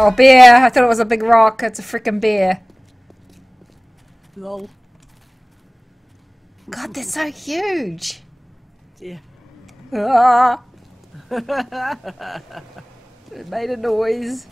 Oh, bear. I thought it was a big rock. It's a freaking bear. Lol. God, they're so huge. Yeah. Ah. it made a noise.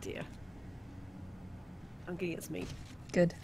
Dear. I'm getting its meat. Good.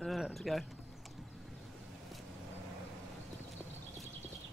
Uh, to go.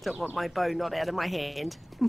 Don't want my bow not out of my hand.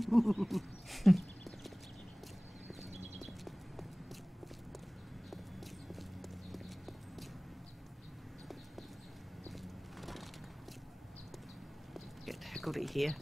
Get hickledy here.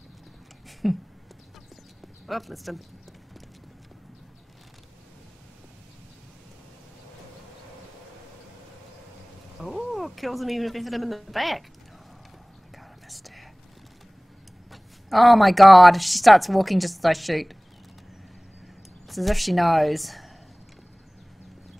oh, missed him. Oh, kills him even if you hit him in the back. God, I missed her. Oh my god. She starts walking just as I shoot. It's as if she knows.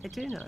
I do know.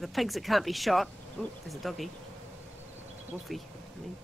The pigs that can't be shot. Oh, there's a doggy. Wolfie. I mean.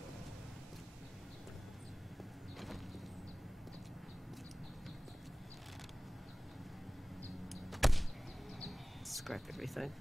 Scrap everything.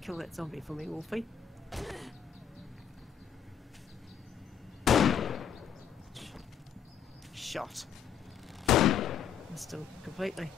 Kill that zombie for me, Wolfie. Shot. Him completely.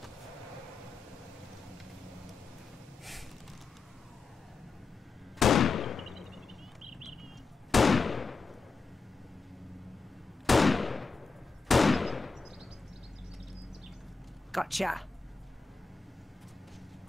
Gotcha.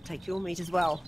Take your meat as well.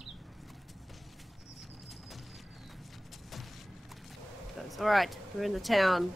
That's alright. We're in the town.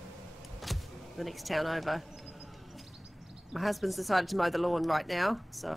The next town over. My husband's decided to mow the lawn right now, so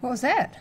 What was that?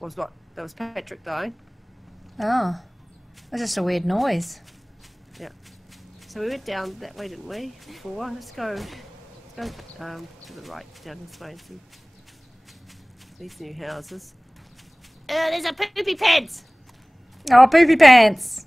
was what? That was Patrick dying. Oh. That's just a weird noise. Yeah. So we went down that way, didn't we? Before. Let's go. Let's go um, to the right, down this way and see these new houses. Uh, there's a poopy pants. Oh, poopy pants!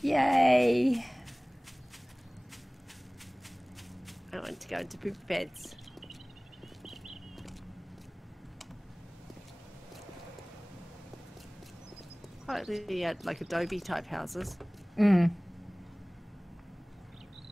Yay! I want to go into poopy pants. Quite the uh, like adobe type houses. Mm.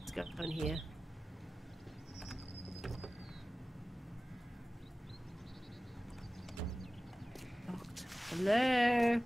Let's go on here. Hello.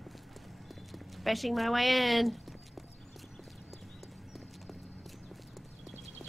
Bashing my way in.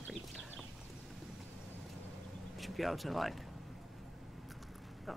Creep. Should be able to like. Oh.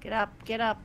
Get up, get up.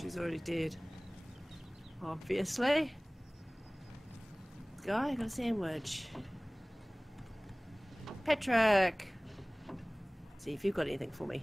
She's already dead. Obviously. Guy, got a sandwich. Patrick! See if you've got anything for me.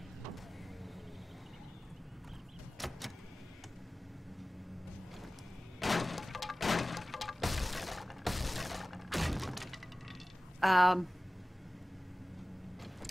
Um,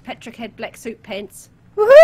Patrick had black suit pants. Woohoo!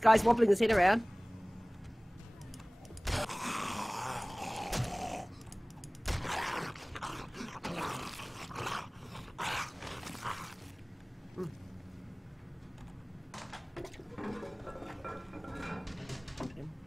This guy's wobbling his head around.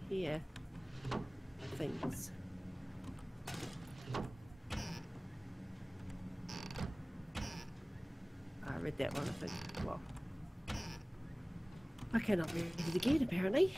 Yeah. Things. I read that one, I think. Well. I cannot read it again, apparently.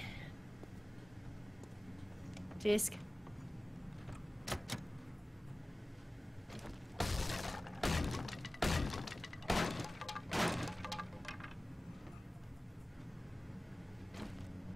Desk.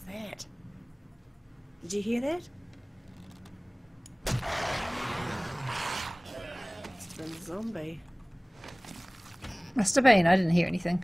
That? Did you hear that? It's a zombie. Must have been. I didn't hear anything.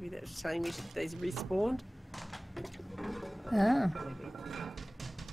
Maybe that's telling me they've respawned. Oh.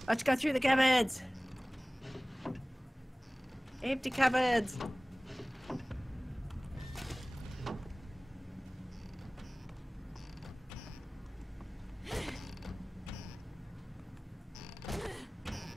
Let's go through the cupboards. Empty cupboards.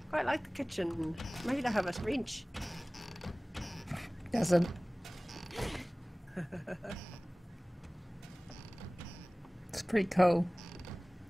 Quite like the kitchen. Maybe they'll have a wrench. Doesn't. pretty cool.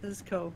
This is cool.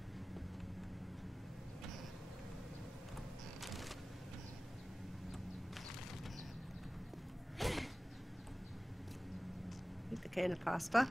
Get the can of pasta.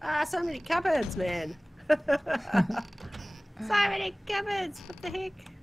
Ah, so many cupboards, man. so many cupboards. What the heck?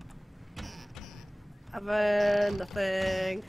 Oven, nothing.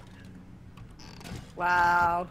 Wow.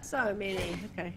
So many. Okay.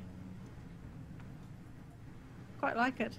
Quite like it.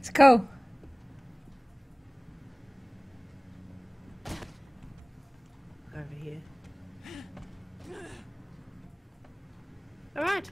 It's cool. Over here. All right.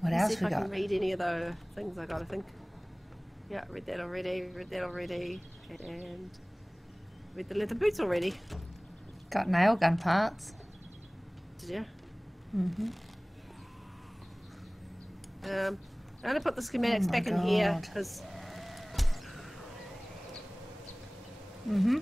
What Let's else see if we I got? can read any of the things I got. I think. Yeah, read that already. Read that already. And read the leather boots already. Got nail gun parts. Did you? hmm Um, I'm gonna put the schematics Oh back in here God. because hmm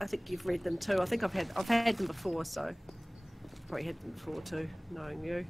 I think you've read them too. I think I've had I've had them before, so probably had them before too, knowing you.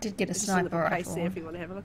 Did get a just sniper case rifle. there if you want to have a look.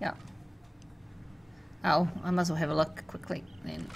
Yeah. Oh, I might as well have a look quickly then.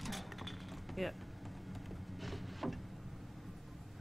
Yeah.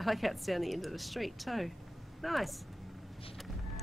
I like how it's down the end of the street too. Nice.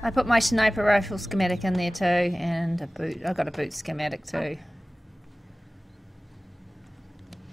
I put my sniper rifle schematic in there too, and a boot. I got a boot schematic too.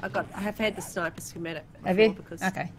I got I have had the sniper schematic Have you? because Okay.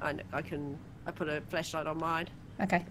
I I can I put a flashlight on mine. Okay.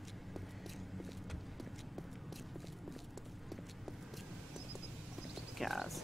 Cars.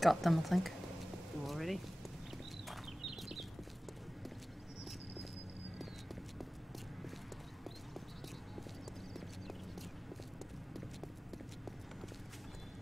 Got them, I think. Already.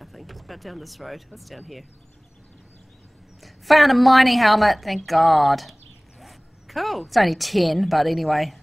I think it's about down this road. What's down here? Found a mining helmet. Thank God. Cool. It's only ten, but anyway.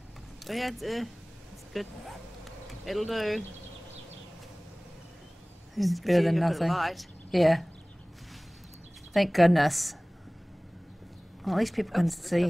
Oh, yeah, it's, uh, it's good. It'll do. It's better than a bit of nothing. Yeah. Thank goodness. Well, at least people can Oh, see.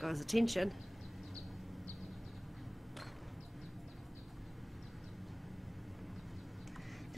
Got his attention.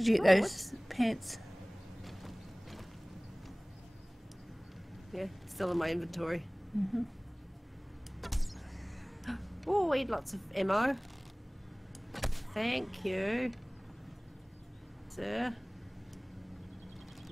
Did you get Oh, those pants? Yeah, still in my inventory. hmm Oh, we had lots of ammo. Thank you. Sir.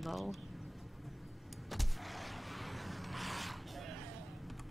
Lol.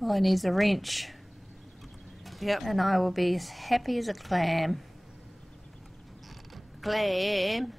All I need is a wrench, Yep. and I will be as happy as a clam. Clam.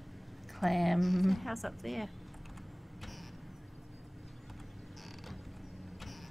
Clam. Mm-hmm. House up there.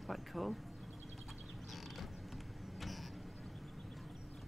Quite cool.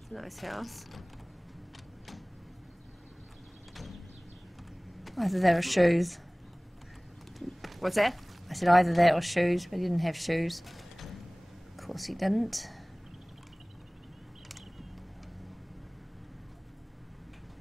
It's a nice house. Either that or shoes. What's that? I said either that or shoes, but he didn't have shoes. Of course he didn't.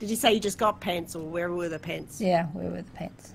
Did you say you just got pants or where were the pants? Yeah, where were the pants?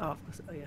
Oh, of course. Oh, yeah.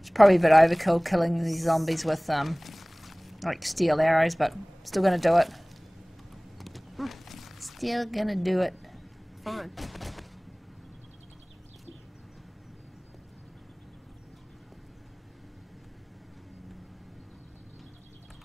It's probably a bit overkill killing these zombies with um like steel arrows, but still gonna do it. Still gonna do it. Fine.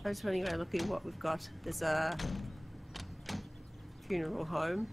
I was running around looking what we've got. There's a funeral home.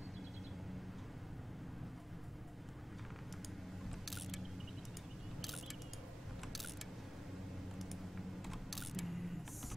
There's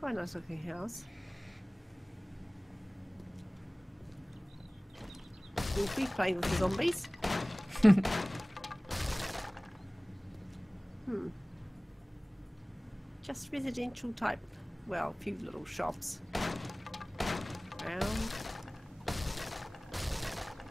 quite a nice looking house. We'll be playing with the zombies. hmm. Just residential type. Well, a few little shops.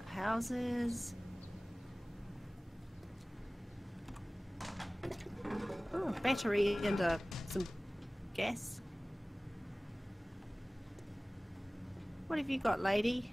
Houses. Oh, battery and uh, some gas. What have you got, lady?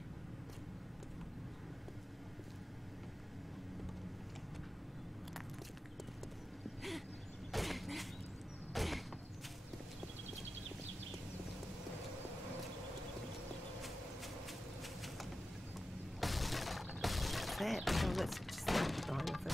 that? Oh, that's just the design of it.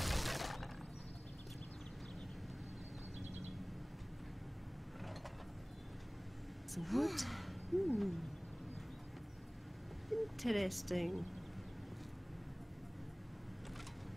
Some wood. Hmm. Interesting.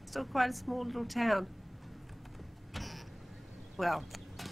Still quite a small little town. Well,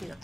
you know.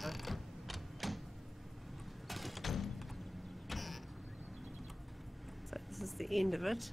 So this is the end of it.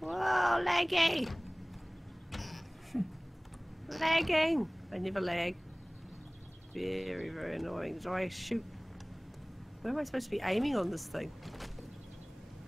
Whoa, laggy! Lagging! I never lag. Very, very annoying. Do I shoot? Where am I supposed to be aiming on this thing?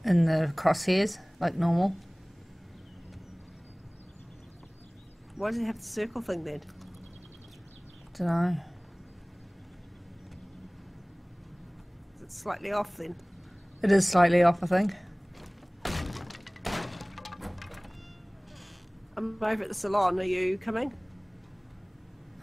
In the crosshairs, like normal. Why does it have the circle thing then? Don't know. Is it slightly off then? It is slightly off, I think. I'm over at the salon. Are you coming?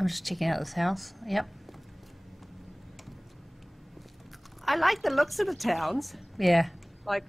I'm just checking out this house. Yep. I like the looks of the towns. Yeah. Like,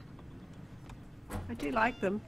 I do like them.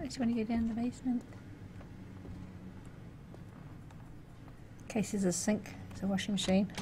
I just want to go down the basement. In case there's a sink, there's a washing machine.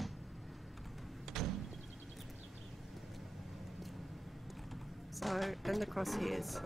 So, and the crosshairs.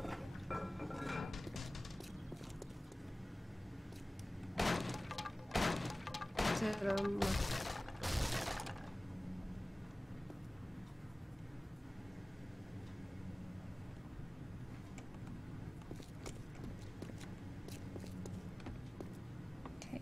Okay.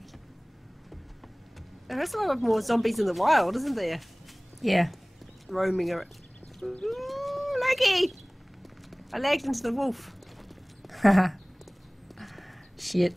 there is a lot of more zombies in the wild, isn't there? Yeah. Roaming around. Ooh, mm, laggy! I lagged into the wolf. Shit.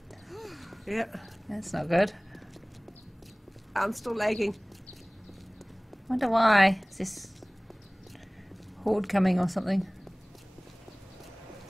Yeah, That's not good. I'm still lagging. Wonder why. Is this horde coming or something?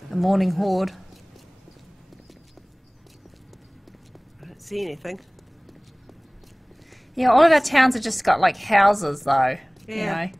The morning horde. I don't see anything. Yeah, all of our towns have just got like houses though. Yeah. You know?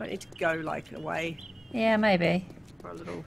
I need to go like away Yeah, maybe. For a little.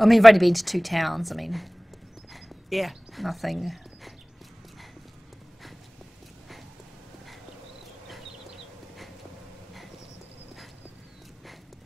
I mean, we've only been to two towns. I mean, Yeah. nothing.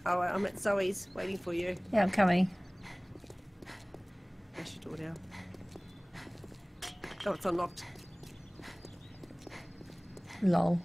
Oh, I'm at Zoe's waiting for you. Yeah, I'm coming. Dash your door down. Oh, it's unlocked. Lol.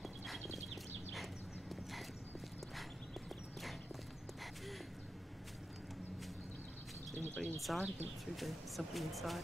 Didn't inside. I through the something inside.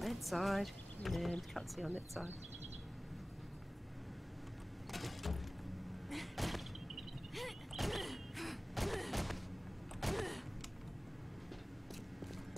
That side, and can't see on that side.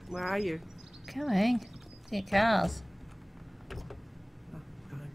Where are you? Coming. See cars. Oh, going.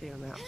There I'm out.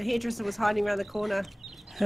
The hairdresser was hiding around the corner.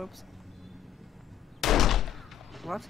Oops. What?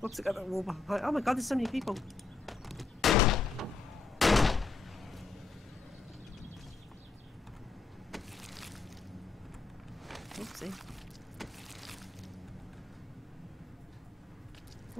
Whoops, I got that wall behind. Oh my god, there's so many people.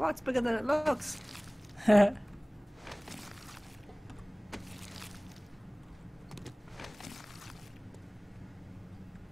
Well, it's bigger than it looks.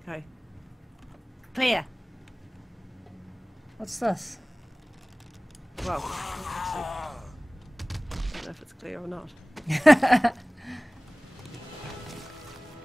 Okay. Clear. What's this? Well, actually, I don't know if it's clear or not.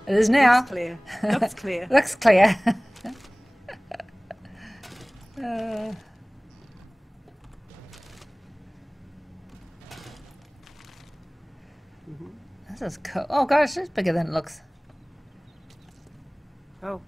it is now. Looks clear. Looks clear. Looks clear. uh, This is cool. Oh gosh, it's bigger than it looks. Oh.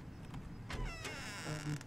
Um,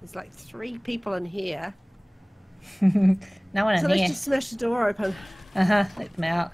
there's like three people in here. no one in here. So let's just smash the door open. Uh huh. Let them out.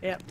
Yep.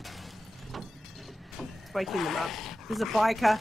It's waking them up. There's a biker,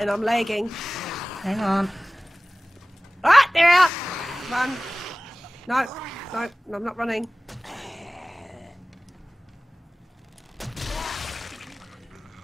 and I'm lagging. Hang on. Ah, they're out! Run! No, no, I'm not running.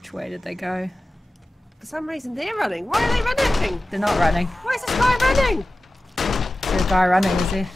Which way did they go? For some reason, they're running. Why are they running? They're not running. Why is this guy running? There's a guy running, is there?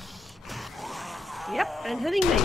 Yep, and hitting me.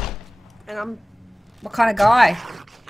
And I'm What kind of guy?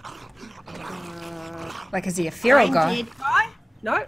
uh, Like, is he a feral guy? dead guy? No.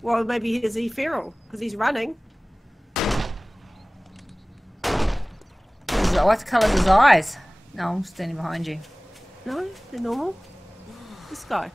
Well, maybe he's he feral because he's running. What colour's his eyes? No, I'm standing behind you. No, they're normal. This guy.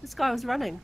This guy was running.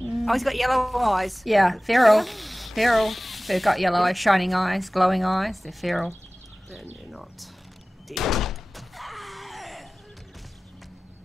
Mm. Oh, he's got yellow eyes. Yeah, feral. Feral. They've got yellow eyes, shining eyes, glowing eyes. They're feral. Then they're not dead.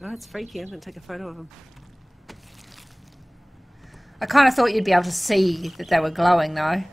Oh, it's freaky. I'm going to take a photo of him. I kind of thought you'd be able to see that they were glowing, though.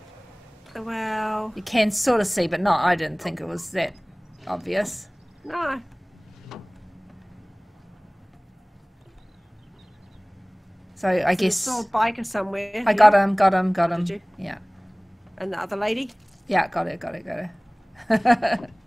Oh, Well, You can sort of see, but not. I didn't think it was that obvious. no. So I guess. I guess saw a biker somewhere. I got him, got him, got him. Did you? Yeah, And the other lady. yeah, got it, got it, got it.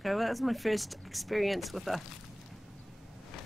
Okay, well, that was my first experience with a,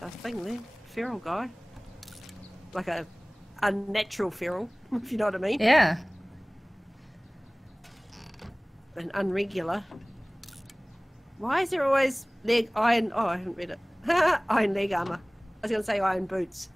a thing then. Feral guy. Like a unnatural feral, if you know what I mean. yeah. An unregular. Why is there always leg iron? Oh, I haven't read it. iron leg armor. I was going to say iron boots.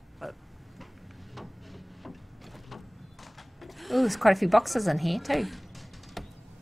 Ooh, there's quite a few boxes in here too.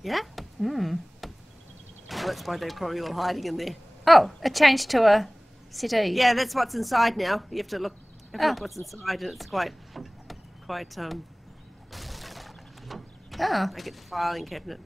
yeah, Hmm. well, that's why they're probably all hiding in there. Oh, it changed to a city. Yeah, that's what's inside now. You have to look. Have Oh. look what's inside, and it's quite, quite. Um, Oh, I get the filing cabinet.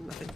Nothing.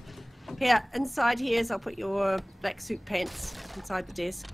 Here, inside here is I'll put your black suit pants inside the desk,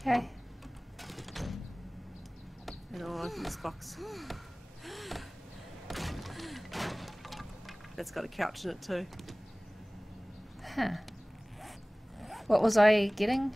okay. and I'll open this box. That's got a couch in it too. Huh. What was I getting?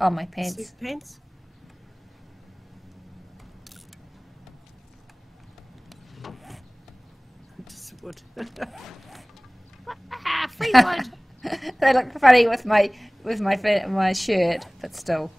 Oh, my pants. Suit pants. Just wood. ah, free wood. they look funny with my with my fa- my shirt, but still.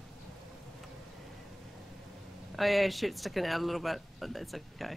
Oh yeah, shirt's sticking out a little bit, but that's okay.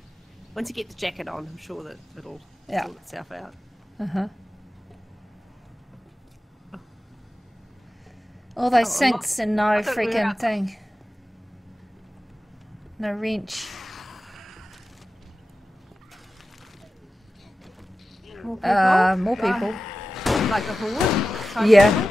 Once you get the jacket on, I'm sure that it'll Yeah. Sort itself out. Uh-huh. All those Oh, sinks and no thought we freaking thing. No wrench. More people. Uh, more people. Like a horde. Yeah.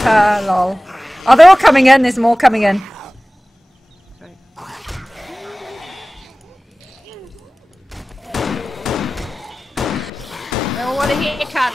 Uh, lol. Oh, they're all coming in. There's more coming in. Great. I a.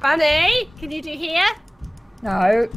Bunny, can you do here? No.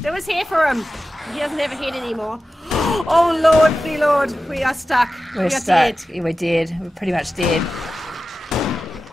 There was here for him. He doesn't have a head anymore. Oh Lord, be Lord, we are stuck. We're we are stuck. dead. Yeah, We're dead. We're pretty much dead.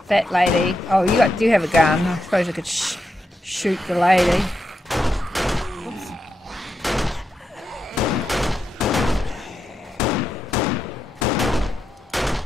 Fat lady. Oh, you got, do have a gun. I suppose I could sh shoot the lady.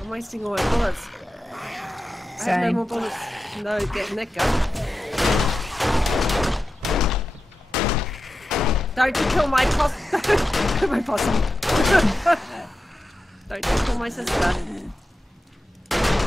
I'm wasting all my bullets. Have no Same. more bullets. No, getting that gun. Don't you kill my possum. my possum. Don't you kill my sister.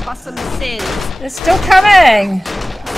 Possum says. They're still coming!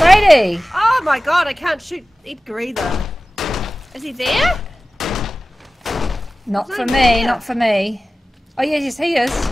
Lady! Oh my god, I can't shoot Edgar either. Is he there? Not He's for me, here. not for me. Oh, yeah, yes, he is.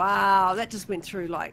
Wow, that just went through like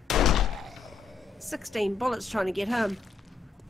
16 bullets trying to get him.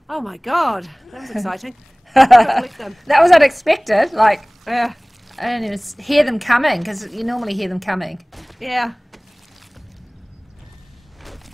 Oh my god, that was exciting. Can't believe them. That was unexpected. Like, Yeah, I didn't even hear them coming because you normally hear them coming. yeah.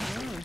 Oh.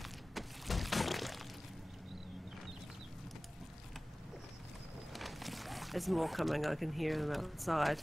There's more coming, I can hear them outside.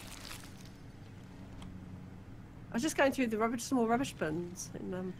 I was just going through the rubbish, small rubbish bins, and um,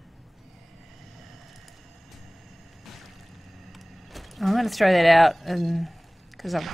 I'm going to throw that out and because I'm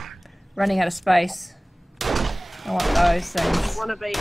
running out of space. I want those things. wanna be.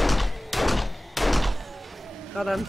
Got him.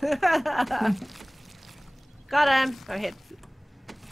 Got him. Go ahead.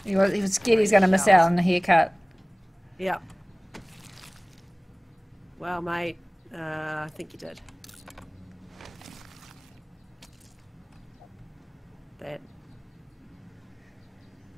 He was, he was scared he was going to miss out on the haircut. Yep. Well, mate, uh, I think you did. That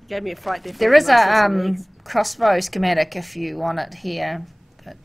gave me a fright there. There is a um, crossbow schematic if you want it here, but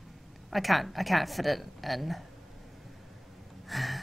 I can't. I can't fit it in.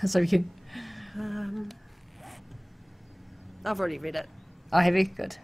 so you can. Um, I've already read it. Oh, heavy. Good.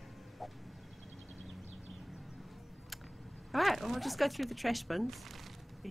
All right, well, I'll just go through the trash bins.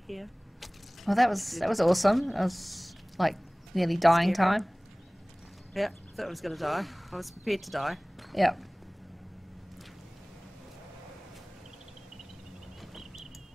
Here. Well, that was that was awesome. I was like nearly dying Scary. time. Yeah, thought I was going to die. I was prepared to die. Yep.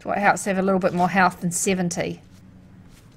Dwight House have a little bit more health than 70.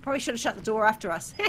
Probably should have shut the door after us.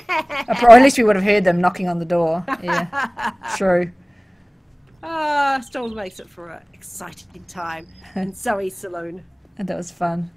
Uh, at least we would have heard them knocking on the door. Yeah, true. Ah, still makes it for an exciting time in Zoe's saloon. And that was fun.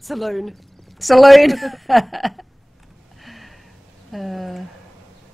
Saloon. Saloon! uh,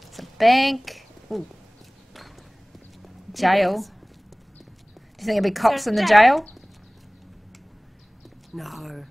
it's a bank. Ooh. Jail. Do you think there'll be cops in the jail? No.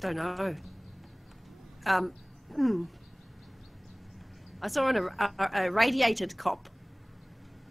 Don't know. Um, hmm. I saw an, a, a, radiated cop.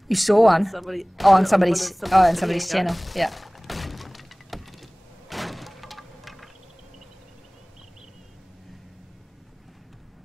You saw one. Somebody, Oh, on somebody's, somebody's oh, on somebody's channel. Yeah.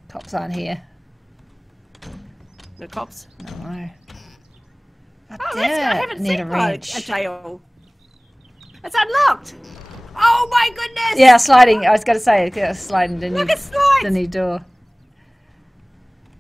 Cops aren't here. No cops. No. I Oh, that's, I haven't need seen a a, a jail. It's unlocked. Oh my goodness! Yeah, sliding. I was going to say, yeah, sliding the new, Look, it slides. the new door.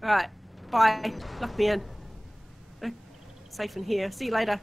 Alright, bye. Lock me in. Uh, Safe in here. See you later.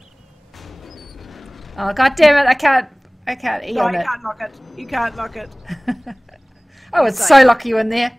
Oh god damn it! I can't. I can't eat No, on you it. can't lock it. You can't lock it. oh, it's so lucky you in there.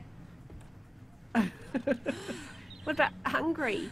What about hungry?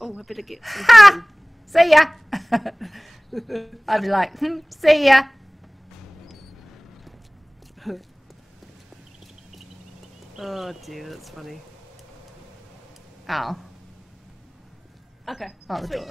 Oh, I better get some Ha! See ya. I'd be like, hmm, see ya. Oh dear, that's funny. Ow. Okay. Out the door.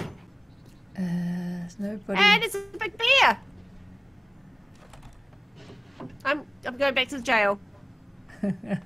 Uh, there's nobody. And it's a big bear! I'm I'm going back to the jail. the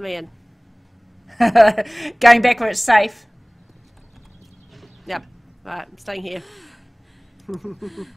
man. going back where it's safe. Yep. All right, I'm staying here.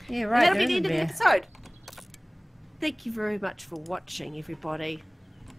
yeah, right. And that'll be the end of the episode. Thank you very much for watching, everybody.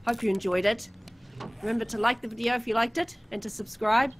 Hope you enjoyed it. Remember to like the video if you liked it, and to subscribe.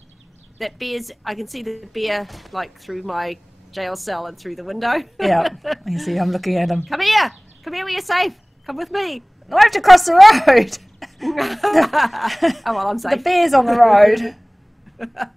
That bear's, I can see the bear like through my jail cell and through the window. Yeah. You see, I'm looking at him. Come here! Come here where you're safe! Come with me! No, I have to cross the road. oh well, I'm safe. The bear's on the road.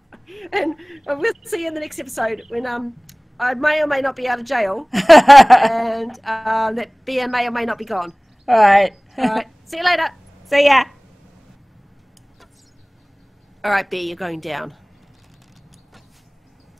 and we'll see you in the next episode when um I may or may not be out of jail, and um, that bear may or may not be gone. All right. All right, see you later. See ya. All right, bear, you're going down.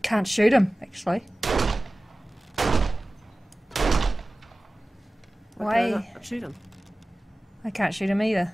Can't shoot him, actually. Why can I Why? not shoot him? I can't shoot him either.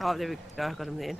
Oh, there we go. I got him then.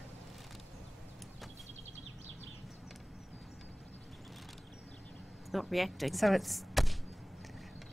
Not reacting. So it's.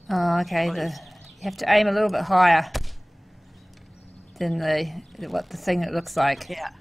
Oh, okay. The you have to aim a little bit higher than the what the thing it looks like. Yeah.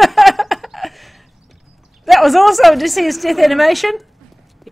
that was awesome. Did you see his death animation?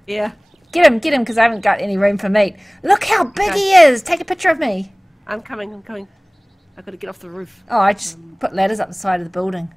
Yeah. Get him, get him, because I haven't got any room for meat. Look how big Okay. he is. Take a picture of me. I'm coming. I'm coming. I've got to get off the roof. Oh, I just put ladders up the side of the building.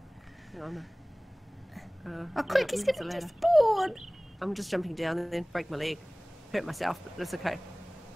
Uh, Oh, quick, he's going the to? I'm just jumping down and then break my leg. Hurt myself, but that's okay.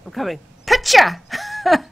I'm coming. Picture!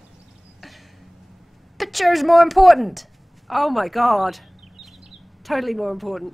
Picture is more important. Oh my god. Totally more important.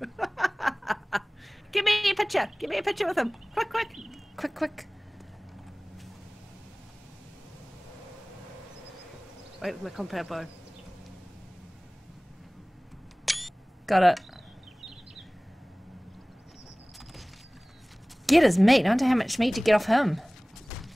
Give me a picture. Give me a picture with him. Quick, quick. Quick, quick. Wait my compound bow. Got it. Get his meat. I wonder how much meat to get off him.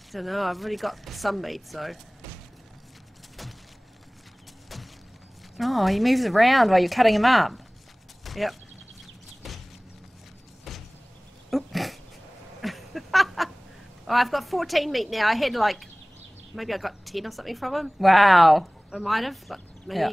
I Don't know. I've already got some meat, so. Oh, he moves around while you're cutting him up. Yep. Oop. Oh, I've got 14 meat now. I had like, maybe I got 10 or something from him. Wow. I might have, but maybe Yeah.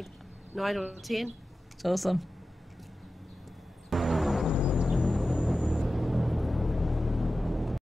9 or 10. It's awesome.